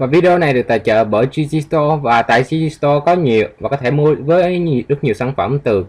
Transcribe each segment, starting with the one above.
Và video này được tài trợ bởi GG Store và tại GG Store có nhiều và có thể mua với nhiều, rất nhiều sản phẩm từ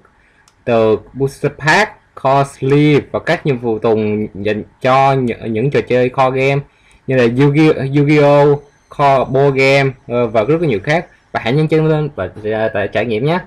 từ Booster Pack, Core Sleeve và các nhiệm vụ tùng dành cho những, những trò chơi core game như là Yu-Gi- Yu-Gi-Oh, core board game ờ, và rất nhiều khác. Và hãy nhấn chân lên và uh, trải nghiệm nhé.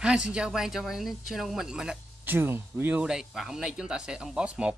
Hi, xin chào các bạn, chào các bạn đến channel của mình, mình là Trường Review đây Và hôm nay chúng ta sẽ unbox một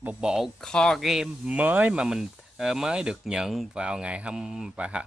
một bộ core game mới mà mình Ờ, mới được nhận vào ngày hôm và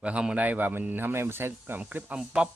và hôm ở đây. Và mình hôm nay mình sẽ làm clip unbox.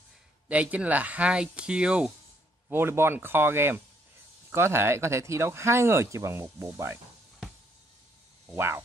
Đây chính là hai Q volleyball core game. Có thể có thể thi đấu hai người chỉ bằng một bộ bài. Wow.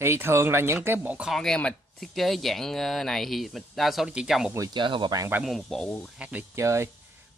Thì thường là những cái bộ core game mà thiết kế dạng ờ, này thì đa số chỉ cho một người chơi thôi và bạn phải mua một bộ khác để chơi.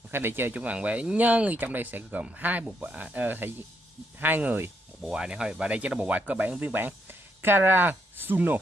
Một khác để chơi chúng bạn về nhưng trong đây sẽ gồm hai bộ bài uh, hai người một bộ bài này thôi. Và đây chính là bộ bài cơ bản phiên bản Kara Suno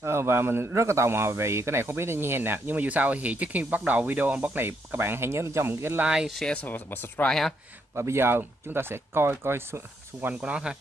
ờ, và mình rất là tò mò về cái này không biết như thế nào. Nhưng mà dù sao thì trước khi bắt đầu video unbox này các bạn hãy nhớ cho một cái like share và subscribe ha. Và bây giờ chúng ta sẽ coi coi xung quanh của nó ha.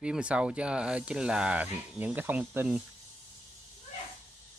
Phía bên sau chứ ờ, chính là những cái thông tin.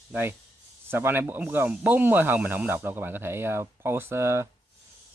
Đây sản này gồm 40 hơn mình không đọc đâu các bạn có thể ờ, uh, pause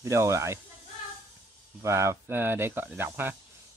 video lại và ờ, để, để đọc ha.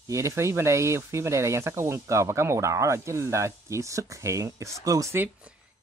Vậy phía bên đây phía bên đây là danh sách có quân cờ và các màu đỏ là chính là chỉ xuất hiện exclusive.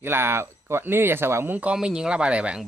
Nghĩa là nếu giả sử bạn muốn có mấy những lá bài này bạn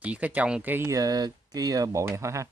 chỉ có trong cái ờ, cái ờ, bộ này thôi ha.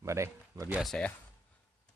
Và đây và bây giờ sẽ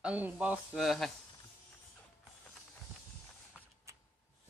unbox uh,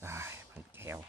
à, bằng keo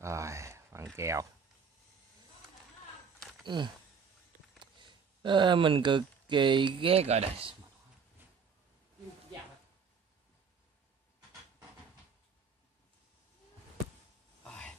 rồi bằng keo ừ. à, mình cực kỳ ghét rồi đây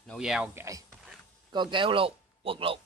nấu dao kệ có kéo luôn quất luôn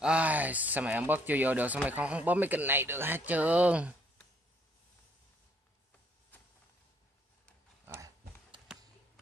ai sao mày ăn bóp chưa vô được? Sao mày không ăn bóp mấy kênh này được hả trường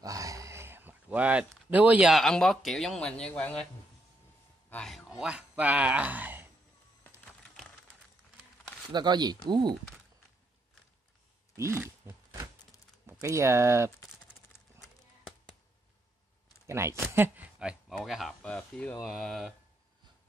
Ai, mệt quá. Đứa bây giờ ăn bó kiểu giống mình nha các bạn ơi. Ai, khổ quá. Và chúng ta có gì? Uh. Ý. một cái uh... cái này. Rồi một cái hộp uh, phía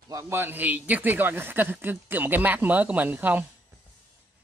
uh... bên. Thì trước tiên các bạn có, có, có, một cái mát mới của mình không?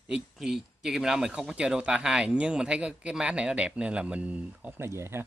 Thì, thì chơi game đó mình không có chơi Dota 2 nhưng mình thấy cái, cái mát này nó đẹp nên là mình hốt nó về ha.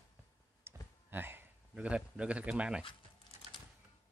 Rất là thích rất là thích cái mát này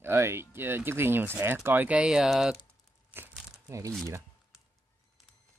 rồi trước tiên mình sẽ coi cái uh, cái này cái gì đó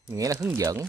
nghĩa là hướng dẫn.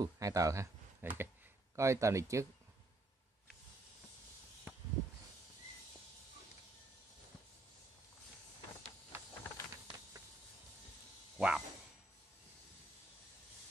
Uh, hai tờ ha. Okay. coi tờ này trước. Wow.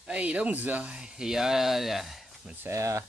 Đây đúng rồi. Thì uh, mình sẽ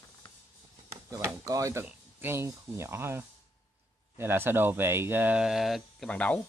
các bạn coi từng cái khu nhỏ đây là sơ đồ về ờ, cái bàn đấu.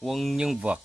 Quân nhân vật.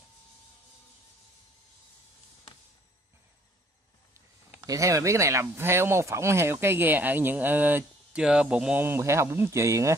Thì theo mình biết cái này là theo mô phỏng theo cái ghe ở những ờ, uh, chơi bộ môn thể thao bóng chuyền á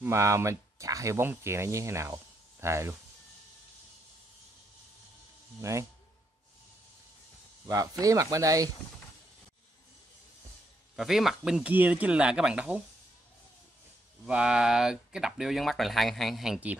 mà mình chả hiểu bóng chuyền này như thế nào. Thề luôn. Đấy. Và phía mặt bên đây và phía mặt bên kia đó chính là cái bàn đấu. Và cái đập điêu dân mắt này là hàng hàng hàng chìm.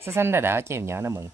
Xanh xanh đã đỡ cho em nhỏ nó mừng.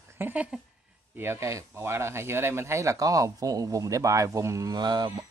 Thì ok. Bỏ qua đó thì ở đây mình thấy là có vùng, vùng để bài vùng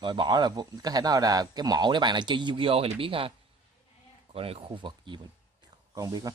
uh, bỏ là vùng, có thể nói là cái mộ để bạn là chơi Yu-Gi-Oh! thì biết ha. Còn đây khu vực gì mình không biết đó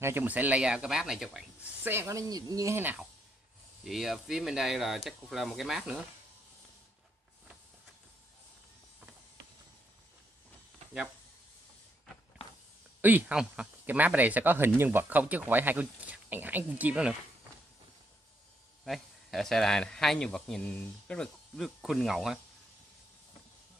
ngay cho mình sẽ lay out cái map này cho bạn xem nó như, như thế nào. Thì uh, phía bên đây là chắc cũng là một cái map nữa Ý không, cái map ở đây sẽ có hình nhân vật không chứ không phải hai con hai con chim đó nữa. Đấy, sẽ là hai nhân vật nhìn rất là rất cool ngầu ha.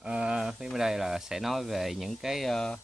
À, phía bên đây là sẽ nói về những cái uh,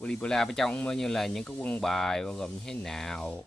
bên trong như là những cái quân bài bao gồm như thế nào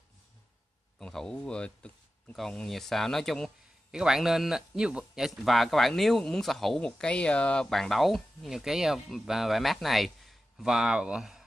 phòng thủ ờ, tấn công như sao nói chung thì các bạn nên như và các bạn nếu muốn sở hữu một cái uh, bàn đấu như cái uh, bài mát này và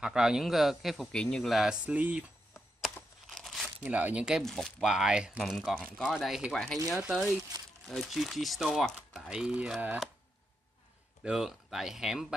hoặc là những ờ, cái phụ kiện như là sleeve như là những cái bọc bài mà mình còn có ở đây thì các bạn hãy nhớ tới ờ, uh, GG Store. Tại uh, đường tại hẻm uh,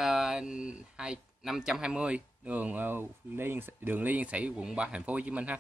hai năm trăm hai mươi đường uh, Lê đường Lê Sĩ quận 3 thành phố Hồ Chí Minh ha.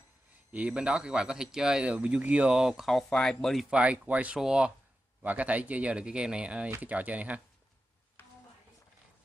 Thì bên đó các bạn có thể chơi Yu-Gi-Oh, Call Fight, Body Fight, Shore và có thể chơi được cái game này cái trò chơi này ha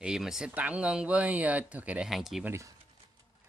thì mình sẽ tạm ngưng với ờ, thôi kệ, để hàng chị đi.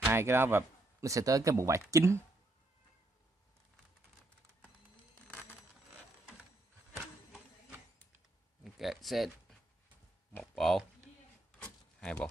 Hai cái đó và mình sẽ tới cái bộ bài chính. Ok, set. Một bộ. Hai bộ.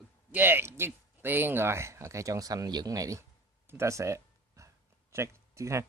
Ok, dứt tiên rồi. Ok, cho xanh dựng này đi. Chúng ta sẽ check thứ hai.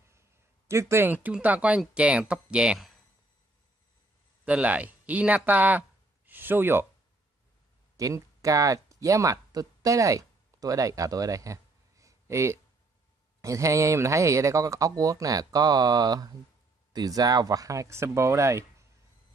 Trước tiên, chúng ta có anh chàng tóc vàng. Tên là Hinata Soyo trên ca giá mặt tôi tới đây. Tôi ở đây. À tôi ở đây ha. Thì, thì theo như mình thấy thì ở đây có cái quốc nè có uh, từ dao và hai cái symbol đây.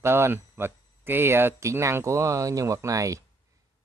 Tên và cái uh, kỹ năng của nhân vật này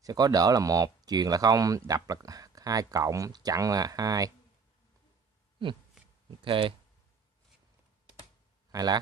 sẽ có đỡ là một truyền là không đập là hai cộng chặn là hai. Hmm. ok. Hai lá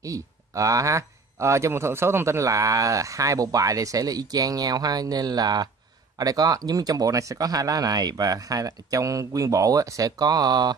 ý à ha. À, trong một số thông tin là hai bộ bài này sẽ là y chang nhau ha nên là ở đây có giống như trong bộ này sẽ có hai lá này và hai trong nguyên bộ sẽ có uh,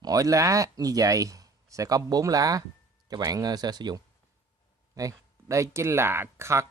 mỗi lá như vậy sẽ có bốn lá cho bạn uh, sử dụng. Đây đây chính là Kak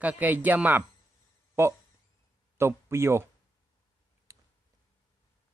Kakeyama Topio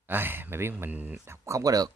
à, mày biết mình đọc không có được.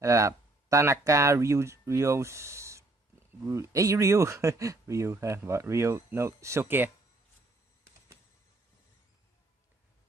Đây là Tanaka Ryu Ryu ấy Ryu Ryu ha Ryu no Soke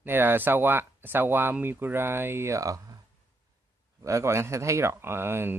đây là Sawa Sawa Mikurai ở các bạn sẽ thấy rõ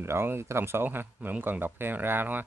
rõ cái thông số ha mình không cần đọc thêm ra đâu ha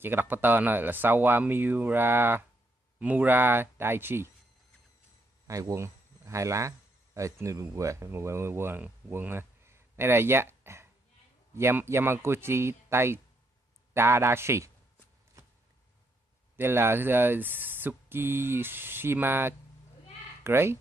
chỉ có đọc cái tên thôi là Sawa Miura Mura Daichi hai quân hai lá ờ, quân quân quân ha đây là giá Yam Yamaguchi Tai Tadashi. Đây là uh, Tsukishima Gray?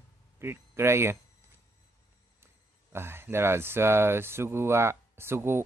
Gray à. à đây là ờ, uh, Sugawa Sugu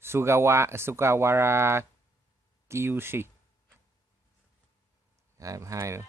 Sugawa Sugawara Kyushi đây, hai nữa.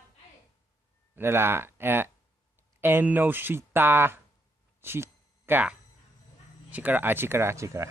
Đây là uh, Enoshita Chika. Chikara à Chikara Chikara.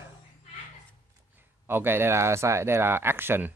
Ok đây là đây là action.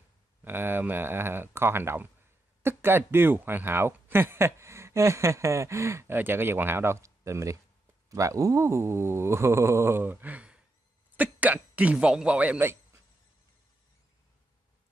Uh, mà, uh, kho hành động. Tất cả đều hoàn hảo. Ờ, chờ cái gì hoàn hảo đâu. Tin mình đi. Và uh, tất cả kỳ vọng vào em đấy.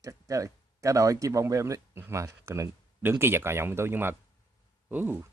Cả, cả, cả đội kỳ vọng vào em đấy. Mà đừng đứng kia giật cò giọng tôi nhưng mà uh,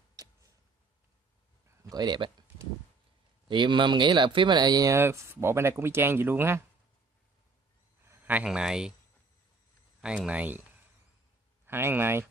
có đẹp ấy thì mà mình nghĩ là phía bên này ờ, bộ bên đây cũng y chang gì luôn á. Hai thằng này. Hai thằng này. Hai thằng này.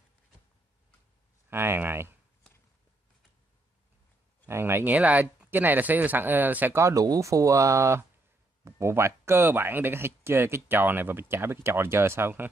Hai thằng này. Hai thằng này nghĩa là cái này là sẽ ờ, sẽ có đủ phu uh, bộ bài cơ bản để có thể chơi cái trò này và chả biết cái trò này chơi sao. Ha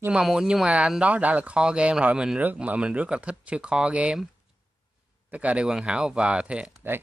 nhưng mà nhưng mà anh đó đã là kho game rồi mình rất mà mình rất là thích chơi kho game tất cả đều hoàn hảo và thế đấy.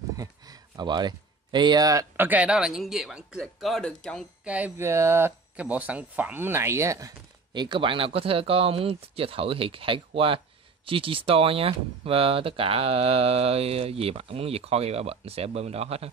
À, bỏ đi. Thì uh, ok đó là những gì bạn sẽ có được trong cái uh, cái bộ sản phẩm này á. Thì các bạn nào có thể có muốn chơi thử thì hãy qua GT Store nha và tất cả uh, gì bạn muốn gì kho gì bạn sẽ bên đó hết á.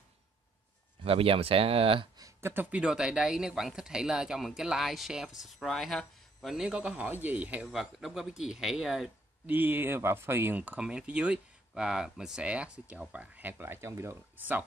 Và bây giờ mình sẽ uh, kết thúc video tại đây. Nếu bạn thích hãy là cho mình cái like share và subscribe ha và nếu có câu hỏi gì hay và đóng góp cái gì hãy uh, đi vào phần comment phía dưới và mình sẽ xin chào và hẹn lại trong video sau.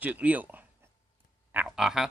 Chuyện liệu. Ảo à ha.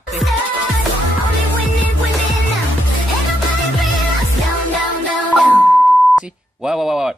Wow wow wow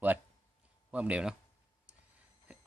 wow. Wow điều nữa.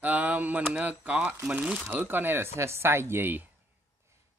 À, mình uh, có mình muốn thử con này là size gì.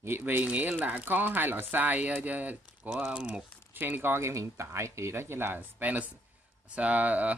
Vì nghĩa là có hai loại size uh, của một Shanicore game hiện tại thì đó chính là standard uh, ờ,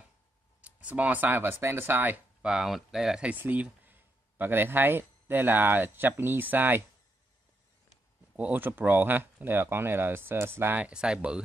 small size và standard size. Và đây là size sleeve và có thể thấy đây là Japanese size của Ultra Pro ha. Đây là con này là size size bự.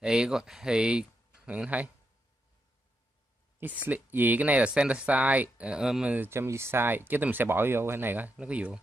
Thì thì mình thấy gì cái này là center size ờ, um, trong size. Chứ tôi mình sẽ bỏ vô cái này đó nó có vừa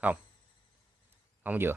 không? Không. Vừa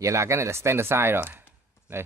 vậy là cái này là standard size rồi. Đây.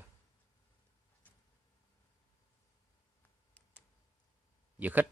Dự khích.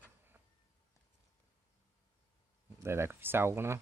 Đây là phía sau của nó.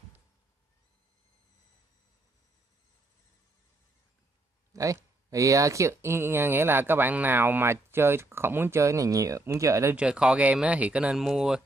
Đấy. Thì uh, khi, à, nghĩa là các bạn nào mà chơi không muốn chơi này nhiều muốn chơi ở đây chơi kho game á thì có nên mua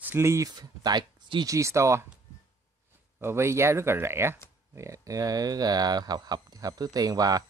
sleeve tại GG Store. Với giá rất là rẻ là học học học túi tiền và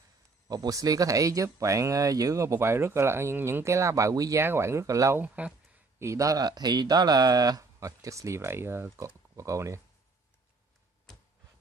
một bộ sleeve có thể giúp bạn ờ, giữ một bài rất là những cái lá bài quý giá của bạn rất là lâu ha. Thì đó là thì đó là oh, chiếc sleeve vậy uh, cô cô, cô nè.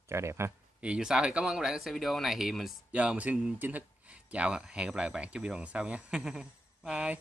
Cho đẹp ha. Thì dù sao thì cảm ơn các bạn đã xem video này thì mình giờ mình xin chính thức chào hẹn gặp lại bạn trong video lần sau nhé bye.